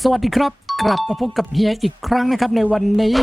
สวัสดีครับ กลับมาพบกับเฮียอีกครั้งนะครับ ในวันนี้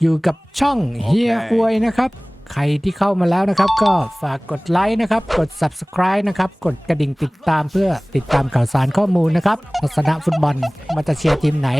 อยู่กับช่องเฮียอวยนะครับ ใครที่เข้ามาแล้วนะครับ ก็ฝากกดไลค์นะครับ กด subscribe นะครับ กดกระดิ่งติดตามเพื่อติดตามข่าวสารข้อมูลนะครับลักษณะฟุตบอลมาจะเชียร์ทีมไหน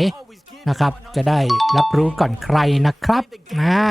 นะครับ จะได้รับรู้ก่อนใครนะครับอ่า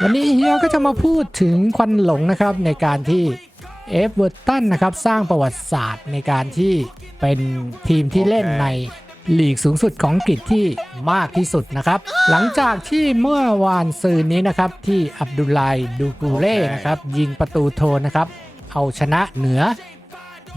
วันนี้เฮียก็จะมาพูดถึงควันหลงนะครับในการที่เอฟเวอร์ตันนะครับสร้างประวัติศาสตร์ในการที่เป็นทีมที่เล่นใน ลีกสูงสุดของอังกฤษที่มากที่สุดนะครับ หลังจากที่เมื่อวานซืนนี้นะครับที่อับดุลไลดูกูเล่นะครับยิงประตูโทนนะครับ เอาชนะเหนือ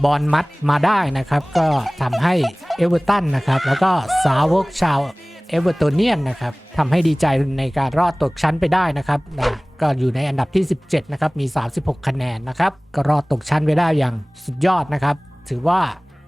บอลมัดมาได้นะครับ ก็ทำให้เอเวอร์ตันนะครับ แล้วก็สาวกชาวเอเวอร์ตันเนียนนะครับทำให้ดีใจในการรอดตกชั้นไปได้นะครับนะก็อยู่ในอันดับที่ 17 นะครับ มี 36 คะแนนนะครับ ก็รอดตกชั้นไปได้อย่างสุดยอดนะครับ ถือว่า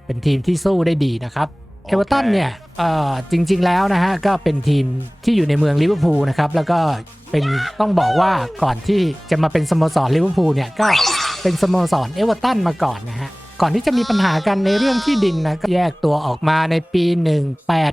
เป็นทีมที่สู้ได้ดีนะครับ เอเวอร์ตันเนี่ยจริง ๆ แล้วนะฮะก็เป็นทีมที่อยู่ในเมืองลิเวอร์พูลนะครับแล้วก็เป็นต้องบอกว่าก่อนที่จะมาเป็นสโมสรลิเวอร์พูลเนี่ยก็เป็นสโมสรเอเวอร์ตันมาก่อนนะฮะก่อนที่จะมีปัญหากันในเรื่องที่ดินนะก็แยกตัวออกมาในปี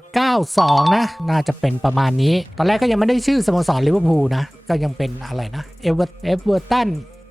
1892 นะ น่าจะเป็นประมาณนี้ ตอนแรกก็ยังไม่ได้ชื่อสโมสรลิเวอร์พูลนะ ก็ยังเป็นอะไรนะเอเวอร์เอเวอร์ตัน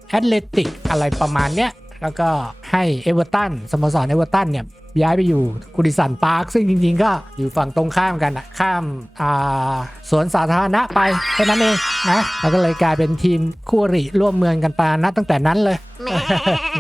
แอตเลติกอะไรประมาณเนี้ย แล้วก็ให้เอเวอร์ตันสโมสรเอเวอร์ตันเนี่ยย้ายไปอยู่กุดิสันพาร์คซึ่งจริง ๆ ก็อยู่ฝั่งตรงข้ามกันอะข้ามอ่าสวนสาธารณะไปแค่นั้นเองนะแล้วก็เลยกลายเป็นทีมคู่อริร่วมเมืองกันปานะตั้งแต่นั้นเลย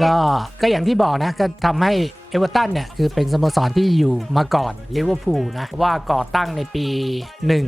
ก็ก็อย่างที่บอกนะ ก็ทำให้เอเวอร์ตันเนี่ย คือเป็นสโมสรที่อยู่มาก่อนลิเวอร์พูลนะ ว่าก่อตั้งในปี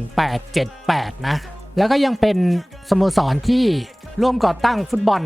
1878 นะ แล้วก็ยังเป็นสโมสรที่ร่วมก่อตั้งฟุตบอล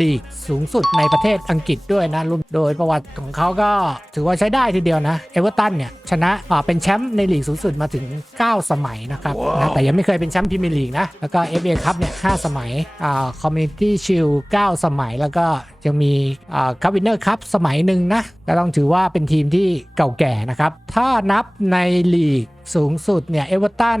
ลีกสูงสุดในประเทศอังกฤษด้วยนะรวมโดยประวัติของเขาก็ถือว่าใช้ได้ทีเดียวนะ เอเวอร์ตันเนี่ย ชนะอ่าเป็นแชมป์ในลีกสูงสุดมาถึง 9 สมัยนะครับนะแต่ยังไม่เคยเป็นแชมป์พรีเมียร์ลีกนะ แล้วก็ FA คัพเนี่ย5สมัยอ่าคอมมูนิตี้ชิล9สมัย แล้วก็ยังมีอ่าคัพวินเนอร์คัพสมัยหนึ่งนะ ก็ต้องถือว่าเป็นทีมที่เก่าแก่นะครับ ถ้านับในลีกสูงสุดเนี่ยเอเวอร์ตัน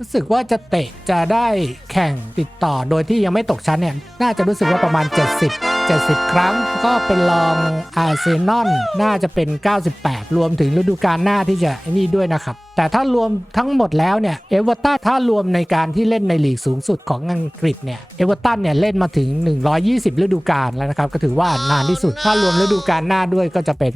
รู้สึกว่าจะเตะจะได้แข่งติดต่อโดยที่ยังไม่ตกชั้นเนี่ยน่าจะรู้สึกว่าประมาณ 70 70 ครั้ง ก็เป็นรองอาร์เซนอลน่าจะเป็น 98 รวมถึงฤดูกาลหน้าที่จะนี่ด้วยนะครับแต่ถ้ารวมทั้งหมดแล้วเนี่ยเอเวอร์ตันถ้ารวมในการที่เล่นในลีกสูงสุดของอังกฤษเนี่ยเอเวอร์ตันเนี่ยเล่นมาถึง 120 ฤดูกาลแล้วนะครับ ก็ถือว่านานที่สุด ถ้ารวมฤดูกาลหน้าด้วยก็จะเป็น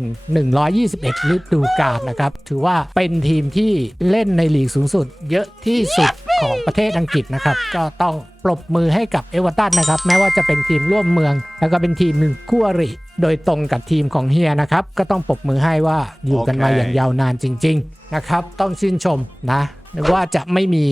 121 ฤดูกาลนะครับ ถือว่าเป็นทีมที่เล่นในลีกสูงสุด เยอะที่สุดของประเทศอังกฤษนะครับ ก็ต้องปรบมือให้กับเอเวอร์ตันนะครับ แม้ว่าจะเป็นทีมร่วมเมือง แล้วก็เป็นทีมหนึ่งคู่อริ โดยตรงกับทีมของเฮียนะครับ ก็ต้องปรบมือให้ว่าอยู่กันมาโอเคอย่างยาวนานจริง ๆ นะครับ ต้องชื่นชมนะนึกว่าจะไม่มี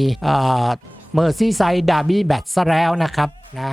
เมอร์ซี่ไซด์ดาร์บี้แบตซะแล้วนะครับนะ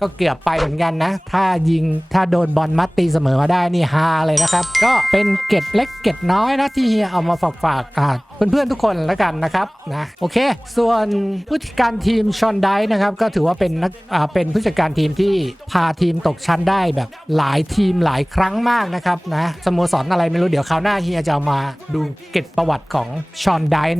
ก็เกือบไปเหมือนกันนะ ถ้ายิงถ้าโดนบอลมัดตีเสมอมาได้นี่ฮาเลยนะครับ ก็เป็นเกร็ดเล็กเกร็ดน้อยนะที่เฮียเอามาฝากฝากๆอ่าเพื่อนๆทุกคนแล้วกันนะครับนะโอเค ส่วนผู้จัดการทีมชอนไดนะครับก็ถือว่าเป็นนักอ่าเป็นผู้จัดการทีมที่พาทีมตกชั้นได้แบบหลายทีมหลายครั้งมากนะครับนะสโมสรอะไรไม่รู้เดี๋ยวคราวหน้าเฮียจะเอามาดูเกร็ดประวัติของชอนได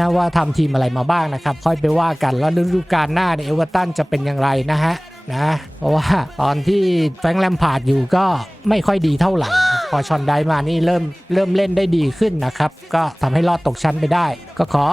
นะว่าทำทีมอะไรมาบ้างนะครับ ค่อยไปว่ากันแล้วฤดูกาลหน้าในยเอเวอร์ตันจะเป็นอย่างไรนะฮะนะเพราะว่าตอนที่แฟรงค์แลมพาร์ดอยู่ก็ไม่ค่อยดีเท่าไหร่ พอชอนไดมานี่เริ่มเริ่มเล่นได้ดีขึ้นนะครับ ก็ทำให้รอดตกชั้นไปได้ ก็ขอ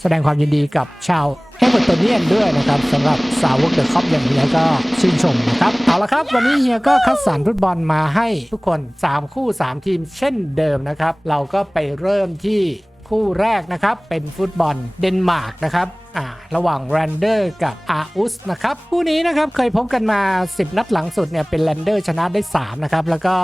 แสดงความยินดีกับชาวแฮมเบอร์ตันเนียนด้วยนะครับสำหรับสาวกเดอะคอปอย่างเฮียก็ชื่นชมนะครับ เอาละครับ วันนี้เฮียก็คัดสรรฟุตบอลมาให้ทุกคน 3 คู่ 3 ทีมเช่นเดิมนะครับ เราก็ไปเริ่มที่ คู่แรกนะครับเป็นฟุตบอลเดนมาร์กนะครับอ่าระหว่างแรนเดอร์กับอาอุสนะครับคู่นี้นะครับเคยพบกันมา 10 นัดหลังสุดเนี่ยเป็นแรนเดอร์ชนะได้ 3 นะครับ แล้วก็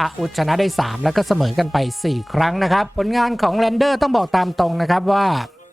อาอุสชนะได้ 3 แล้วก็เสมอกันไป 4 ครั้งนะครับ ผลงานของแรนเดอร์ต้องบอกตามตรงนะครับว่า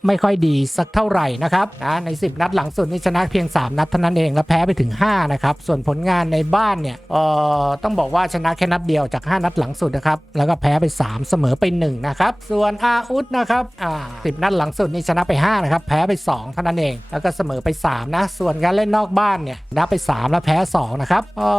ไม่ค่อยดีสักเท่าไหร่นะครับนะใน 10 นัดหลังสุดนี่ชนะเพียง 3 นัดเท่านั้นเองแล้วแพ้ไปถึง 5 นะครับ ส่วนผลงานในบ้านเนี่ยเอ่อต้องบอกว่าชนะแค่นัดเดียวจาก 5 นัดหลังสุดนะครับ แล้วก็แพ้ไป 3 เสมอไป 1 นะครับ ส่วนอาอุดนะครับอ่า10นัดหลังสุดนี่ชนะไป 5 นะครับ แพ้ไป 2 เท่านั้นเอง แล้วก็เสมอไป 3 นะ ส่วนการเล่นนอกบ้านเนี่ยชนะไป 3 แล้วแพ้ 2 นะครับเอ่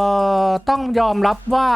อต้องยอมรับว่า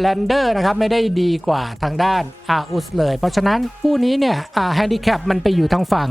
แลนเดอร์นะครับไม่ได้ดีกว่าทางด้านอาอุสเลย เพราะฉะนั้นคู่นี้เนี่ยอ่าแฮนดิแคปมันไปอยู่ทางฝั่ง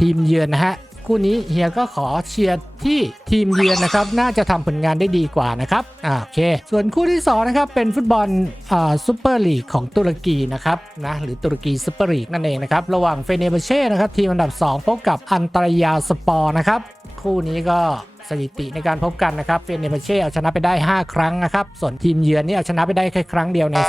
ทีมเยือนนะฮะคู่นี้เฮียก็ขอเชียร์ที่ทีมเยือนนะครับ น่าจะทำผลงานได้ดีกว่านะครับอ่าโอเค ส่วนคู่ที่สองนะครับเป็นฟุตบอลอ่าซูเปอร์ลีกของตุรกีนะครับนะหรือตุรกีซูเปอร์ลีกนั่นเองนะครับระหว่างเฟเนเบเช่นะครับทีมอันดับ 2 พบกับอันตรยาสปอร์นะครับคู่นี้ก็ สถิติในการพบกันนะครับเฟเนเบเช่เอาชนะไปได้ 5 ครั้งนะครับ ส่วนทีมเยือนนี่เอาชนะไปได้แค่ครั้งเดียวใน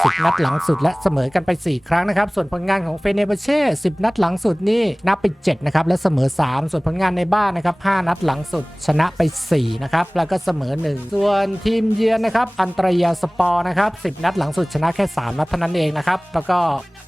10 นัดหลังสุด และเสมอกันไป 4 ครั้งนะครับ ส่วนผลงานของเฟเนเบเช่10 นัดหลังสุดนี่นับไป 7 นะครับ และเสมอ 3 ส่วนผลงานในบ้านนะครับ 5 นัดหลังสุด ชนะไป 4 นะครับ แล้วก็เสมอ 1 ส่วนทีมเยือนนะครับ อันตรายาสปอร์นะครับ 10 นัดหลังสุดชนะแค่ 3 นัดเท่านั้นเองนะครับ แล้วก็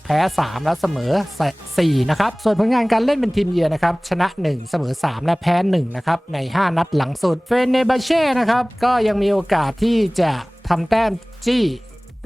แพ้ 3 แล้วเสมอ 4 นะครับ ส่วนผลงานการเล่นเป็นทีมเยือนนะครับ ชนะ 1 เสมอ 3 และแพ้ 1 นะครับ ใน 5 นัดหลังสุด เฟเนบาเช่นะครับ ก็ยังมีโอกาสที่จะทำแต้มจี้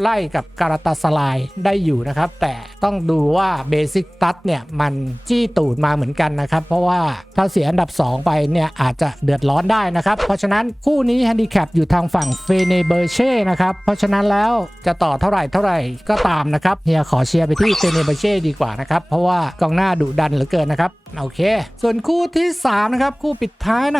ไล่กับการาตาสลายได้อยู่นะครับ แต่ต้องดูว่าเบสิกตัดเนี่ยมันจี้ตูดมาเหมือนกันนะครับ เพราะว่าถ้าเสียอันดับ 2 ไปเนี่ยอาจจะเดือดร้อนได้นะครับ เพราะฉะนั้นคู่นี้แฮนดิแคปอยู่ทางฝั่งเฟเนเบอร์เช่นะครับ เพราะฉะนั้นแล้วจะต่อเท่าไหร่เท่าไหร่ก็ตามนะครับเฮียขอเชียร์ไปที่เฟเนเบอร์เช่ดีกว่านะครับ เพราะว่ากองหน้าดุดันเหลือเกินนะครับ โอเค ส่วนคู่ที่สามนะครับ คู่ปิดท้ายน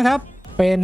ะครับ เป็น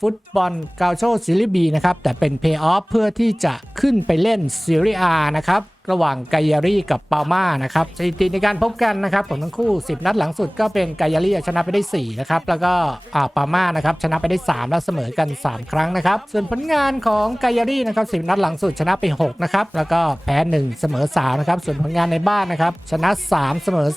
ฟุตบอลกาโชซีรีบีนะครับ แต่เป็นเพย์ออฟเพื่อที่จะขึ้นไปเล่นซีรีอานะครับ ระหว่างไกยารีกับปาม่านะครับสถิติในการพบกันนะครับของทั้งคู่ 10 นัดหลังสุดก็เป็นไกยารีชนะไปได้ 4 นะครับ แล้วก็อ่าปาม่านะครับชนะไปได้ 3 แล้วเสมอกัน 3 ครั้งนะครับ ส่วนผลงานของไกยารีนะครับ 10 นัดหลังสุดชนะไป 6 นะครับ แล้วก็แพ้ 1 เสมอ 3 นะครับ ส่วนผลงานในบ้านนะครับชนะ 3 เสมอ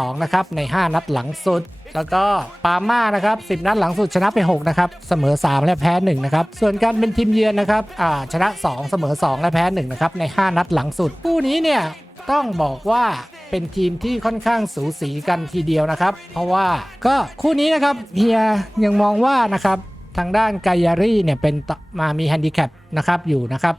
2 นะครับใน 5 นัดหลังสุด แล้วก็ปาม่านะครับ10 นัดหลังสุดชนะไป 6 นะครับ เสมอ 3 และแพ้ 1 นะครับ ส่วนการเป็นทีมเยือนนะครับอ่าชนะ 2 เสมอ 2 และแพ้ 1 นะครับ ใน 5 นัดหลังสุดคู่นี้เนี่ยต้องบอกว่าเป็นทีมที่ค่อนข้างสูสีกันทีเดียวนะครับ เพราะว่าก็คู่นี้นะครับเฮียยังมองว่านะครับทางด้านกายารีเนี่ยเป็นมามีแฮนดิแคปนะครับอยู่นะครับ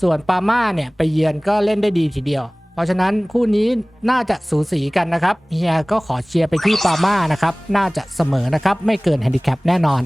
ส่วนปาม่าเนี่ยไปเยือนก็เล่นได้ดีทีเดียว ราะฉะนั้นคู่นี้น่าจะสูสีกันนะครับเฮียก็ขอเชียร์ไปที่ปาม่านะครับน่าจะเสมอนะครับไม่เกินแฮนดิแคปแน่นอน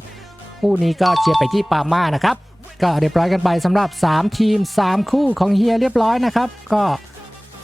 คู่นี้ก็เชียร์ไปที่ปาม่านะครับก็เรียบร้อยกันไปสำหรับ 3 ทีม 3 คู่ของเฮียเรียบร้อยนะครับ ก็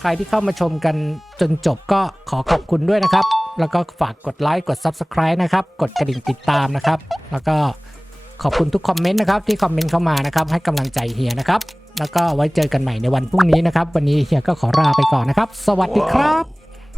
ใครที่เข้ามาชมกันจนจบก็ขอขอบคุณด้วยนะครับ แล้วก็ฝากกดไลค์กด Subscribe นะครับ กดกระดิ่งติดตามนะครับ แล้วก็ขอบคุณทุกคอมเมนต์นะครับที่คอมเมนต์เข้ามานะครับให้กำลังใจเฮียนะครับ แล้วก็ไว้เจอกันใหม่ในวันพรุ่งนี้นะครับ วันนี้เฮียก็ขอลาไปก่อนนะครับ สวัสดีครับ